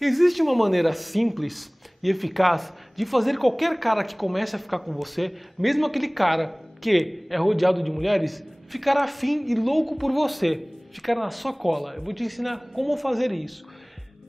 Existe uma maneira simples e eficaz de fazer qualquer cara que comece a ficar com você, mesmo aquele cara que é rodeado de mulheres, ficar afim e louco por você, ficar na sua cola. Eu vou te ensinar como fazer isso.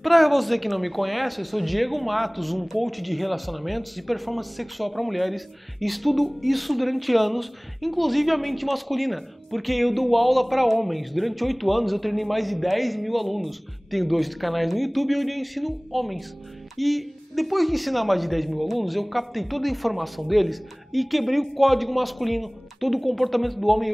Para você que não me conhece, eu sou Diego Matos, um coach de relacionamentos e performance sexual para mulheres. Estudo isso durante anos, inclusive a mente masculina, porque eu dou aula para homens. Durante oito anos eu treinei mais de 10 mil alunos. Tenho dois canais no YouTube onde eu ensino homens. E depois de ensinar mais de 10 mil alunos, eu captei toda a informação deles e quebrei o código masculino. Todo o comportamento do homem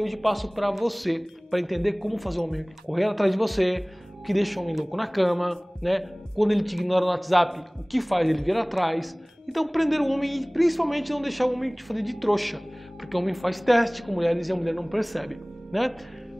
hoje passo para você, para entender como fazer o homem correr atrás de você, que deixa o homem louco na cama, né? Quando ele te ignora no WhatsApp, o que faz ele vir atrás. Então, prender o homem e principalmente não deixar o homem te fazer de trouxa, porque o homem faz teste com mulheres e a mulher não percebe, né?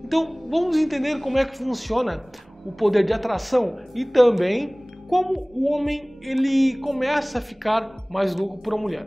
Então, vamos entender como é que funciona o poder de atração e também como o homem ele começa a ficar mais louco por uma mulher.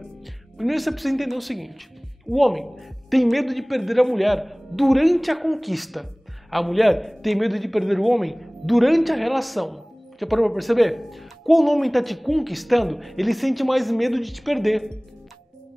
Primeiro você precisa entender o seguinte: o homem tem medo de perder a mulher durante a conquista. A mulher tem medo de perder o homem durante a relação. Já parou para perceber? Quando o homem está te conquistando, ele sente mais medo de te perder.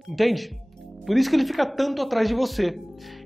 Entende? Por isso que ele fica tanto atrás de você.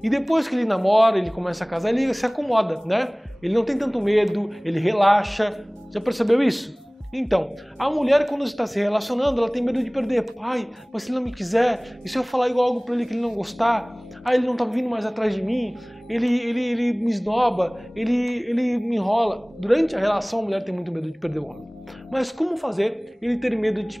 E depois que ele namora, ele começa a casar, ele se acomoda, né? Ele não tem tanto medo, ele relaxa. Já percebeu isso? Então, a mulher quando está se relacionando, ela tem medo de perder. Pai, mas se ele não me quiser, e se eu falar algo para ele que ele não gostar? Ah, ele não está vindo mais atrás de mim, ele, ele, ele me esnoba, ele, ele me enrola. Durante a relação, a mulher tem muito medo de perder o homem. Mas como fazer ele ter medo de te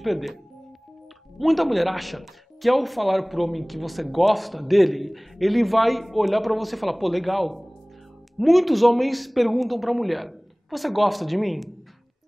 perder? Muita mulher acha que ao falar para o homem que você gosta dele, ele vai olhar para você e falar, pô, legal. Muitos homens perguntam para a mulher, você gosta de mim?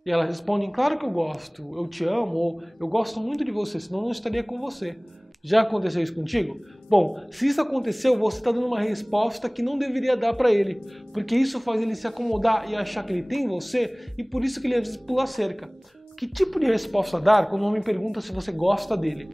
E ela responde: Claro que eu gosto, eu te amo, ou eu gosto muito de você, senão eu não estaria com você. Já aconteceu isso contigo? Bom, se isso aconteceu, você está dando uma resposta que não deveria dar para ele, porque isso faz ele se acomodar e achar que ele tem você e por isso que ele às vezes pula cerca. Que tipo de resposta dar quando um homem pergunta se você gosta dele?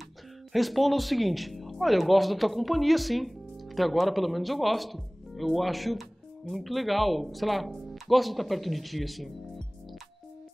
Responda o seguinte: Olha, eu gosto da tua companhia, sim. Até agora, pelo menos, eu gosto. Eu acho muito legal, sei lá, gosto de estar perto de ti, assim.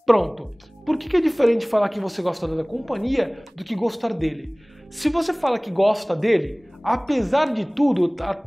Pronto. Por que, que é diferente falar que você gosta da companhia do que gostar dele? Se você fala que gosta dele, apesar de tudo, tá,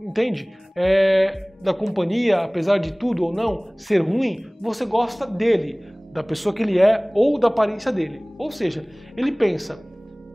entende? É, da companhia, apesar de tudo ou não ser ruim, você gosta dele, da pessoa que ele é ou da aparência dele. Ou seja, ele pensa,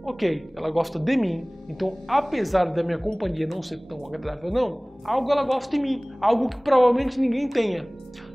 ok, ela gosta de mim, então apesar da minha companhia não ser tão agradável não, algo ela gosta de mim, algo que provavelmente ninguém tenha.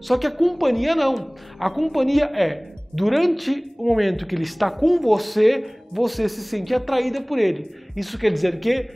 Só que a companhia não. A companhia é durante o momento que ele está com você, você se sente atraída por ele. Isso quer dizer que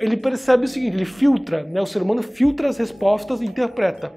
ele percebe o seguinte, ele filtra, né? o ser humano filtra as respostas e interpreta.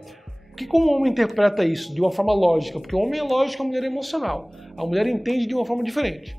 Que como o homem interpreta isso? De uma forma lógica, porque o homem é lógico, a mulher é emocional. A mulher entende de uma forma diferente.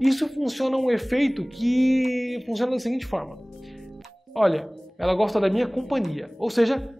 Isso funciona um efeito que funciona da seguinte forma: olha, ela gosta da minha companhia, ou seja,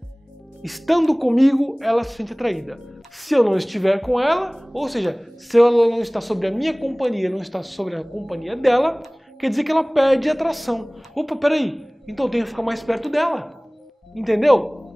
estando comigo, ela se sente atraída. Se eu não estiver com ela, ou seja, se ela não está sobre a minha companhia, não está sobre a companhia dela, quer dizer que ela perde atração. Opa, peraí, então eu tenho que ficar mais perto dela. Entendeu?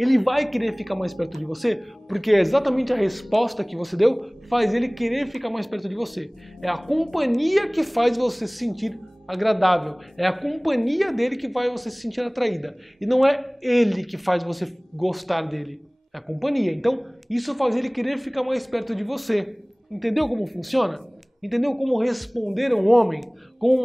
Ele vai querer ficar mais perto de você, porque é exatamente a resposta que você deu faz ele querer ficar mais perto de você. É a companhia que faz você se sentir agradável. É a companhia dele que faz você se sentir atraída. E não é ele que faz você gostar dele. É a companhia. Então, isso faz ele querer ficar mais perto de você. Entendeu como funciona? Entendeu como responder a um homem? Como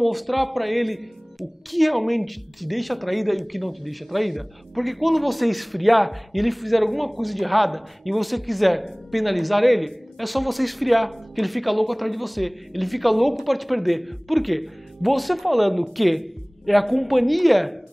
mostrar para ele o que realmente te deixa atraída e o que não te deixa atraída. Porque quando você esfriar e ele fizer alguma coisa de errada e você quiser penalizar ele, é só você esfriar, que ele fica louco atrás de você. Ele fica louco para te perder. Por quê? Você falando que é a companhia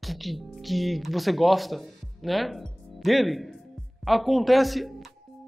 que, que, você gosta, né, dele, acontece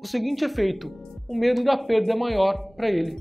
o seguinte efeito: o medo da perda é maior para ele.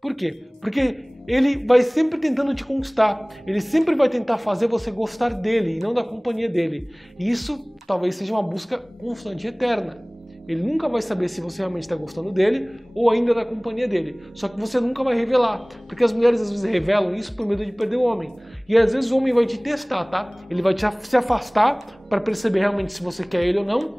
Por quê? Porque ele vai sempre tentando te conquistar. Ele sempre vai tentar fazer você gostar dele e não da companhia dele. E isso talvez seja uma busca constante e eterna. Ele nunca vai saber se você realmente está gostando dele ou ainda da companhia dele. Só que você nunca vai revelar. Porque as mulheres às vezes revelam isso por medo de perder o homem. E às vezes o homem vai te testar, tá? Ele vai te se afastar para perceber realmente se você quer ele ou não.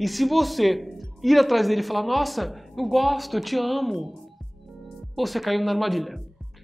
E se você ir atrás dele e falar, nossa, eu gosto, eu te amo. Você caiu na armadilha.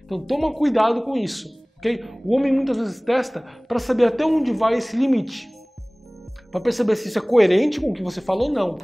Então toma cuidado com isso, ok? O homem muitas vezes testa para saber até onde vai esse limite. Para perceber se isso é coerente com o que você falou ou não.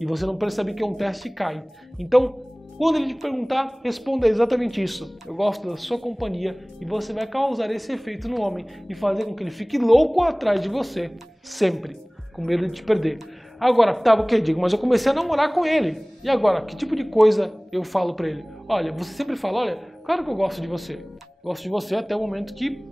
E você não percebe que é um teste e cai. Então, quando ele te perguntar, responda exatamente isso. Eu gosto da sua companhia e você vai causar esse efeito no homem e fazer com que ele fique louco atrás de você, sempre, com medo de te perder. Agora, tá, o que digo? Mas eu comecei a namorar com ele. E agora, que tipo de coisa eu falo para ele? Olha, você sempre fala, olha, claro que eu gosto de você. Gosto de você até o momento que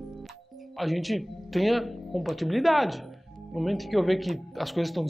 a gente tenha compatibilidade. No momento que eu ver que as coisas estão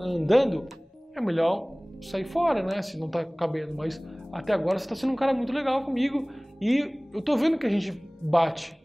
andando, é melhor sair fora, né? Se não tá cabendo. Mas até agora você está sendo um cara muito legal comigo e eu estou vendo que a gente bate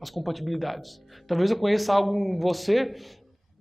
as compatibilidades. Talvez eu conheça algo em você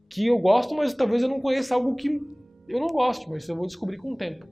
que eu gosto, mas talvez eu não conheça algo que eu não goste, mas eu vou descobrir com o tempo.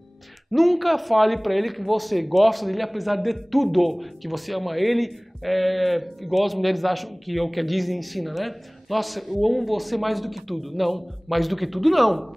Nunca fale para ele que você gosta dele apesar de tudo, que você ama ele, é, igual as mulheres acham que é o que a Disney ensina, né? Nossa, eu amo você mais do que tudo. Não, mais do que tudo não.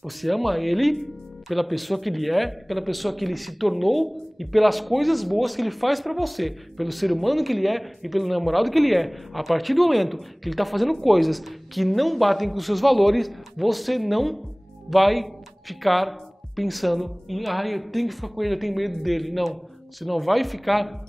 Você ama ele pela pessoa que ele é, pela pessoa que ele se tornou e pelas coisas boas que ele faz para você, pelo ser humano que ele é e pelo namorado que ele é. A partir do momento que ele está fazendo coisas que não batem com seus valores, você não vai ficar pensando em, ah, eu tenho que ficar com ele, eu tenho medo dele. Não, você não vai ficar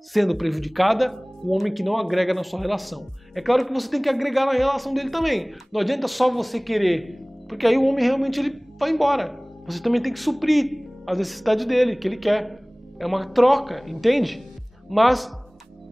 sendo prejudicada um homem que não agrega na sua relação. É claro que você tem que agregar na relação dele também. Não adianta só você querer, porque aí o homem realmente ele vai embora você também tem que suprir as necessidades dele, que ele quer. É uma troca, entende? Mas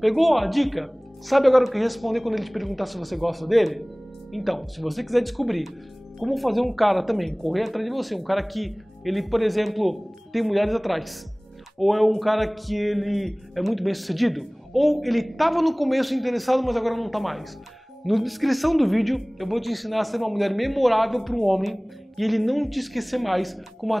pegou a dica? Sabe agora o que responder quando ele te perguntar se você gosta dele? Então, se você quiser descobrir como fazer um cara também correr atrás de você, um cara que ele, por exemplo, tem mulheres atrás, ou é um cara que ele é muito bem sucedido, ou ele estava no começo interessado, mas agora não está mais. Na descrição do vídeo eu vou te ensinar a ser uma mulher memorável para um homem e ele não te esquecer mais com uma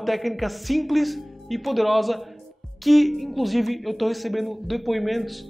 técnica simples e poderosa que inclusive eu estou recebendo depoimentos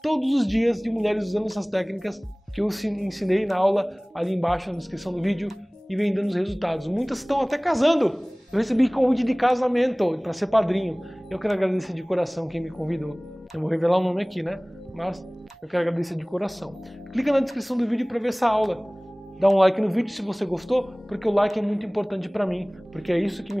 todos os dias de mulheres usando essas técnicas que eu ensinei na aula ali embaixo na descrição do vídeo e vem dando os resultados. Muitas estão até casando. Eu recebi convite de casamento para ser padrinho. Eu quero agradecer de coração quem me convidou. Eu vou revelar o nome aqui, né? Mas eu quero agradecer de coração. Clica na descrição do vídeo para ver essa aula. Dá um like no vídeo se você gostou, porque o like é muito importante para mim, porque é isso que me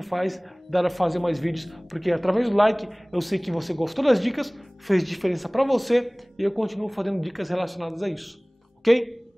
faz dar a fazer mais vídeos, porque através do like eu sei que você gostou das dicas, fez diferença para você e eu continuo fazendo dicas relacionadas a isso, ok?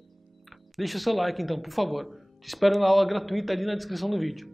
Deixa o seu like então, por favor. Te espero na aula gratuita ali na descrição do vídeo.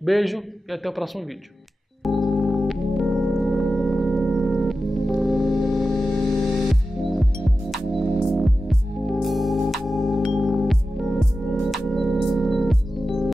Beijo e até o próximo vídeo.